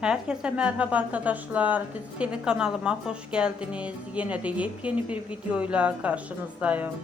Herkese merhaba arkadaşlar. Dizi TV kanalıma hoş geldiniz. Yine de yepyeni bir videoyla karşınızdayım.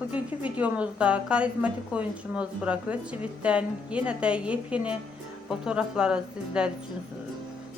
Bugünkü videomuzda karizmatik oyuncumuz Burak Özçivit'ten yine de yepyeni fotoğrafları sizler için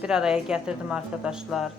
bir araya getirdim arkadaşlar.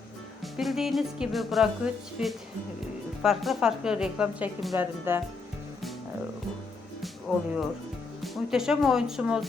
Bildiğiniz gibi Burak Özçivit e, farklı farklı reklam çekimlerinde e, oluyor. Muhteşem oyuncumuz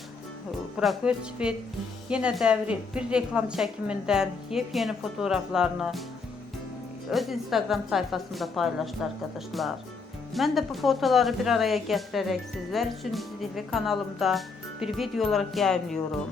Burak Özçivit yine de bir- reklam çekiminden yepyeni fotoğraflarını öz Instagram sayfasında paylaştı arkadaşlar. Ben de bu fotoğrafları bir araya getirerek sizler için Dizi ve kanalımda bir video olarak yayınlıyorum.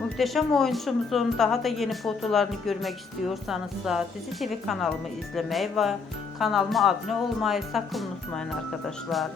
Muhteşem oyuncumuzun daha da yeni fotoğraflarını görmek istiyorsanız da Dizi TV kanalımı izlemeyi ve kanalıma abone olmayı sakın unutmayın arkadaşlar.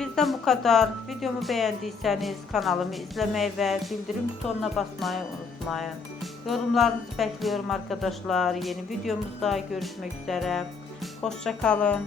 Bizden bu kadar. Videomu beğendiyseniz kanalımı izlemeyi ve bildirim butonuna basmayı unutmayın. Yorumlarınızı bekliyorum arkadaşlar. Yeni videomuzda görüşmek üzere. Hoşça kalın.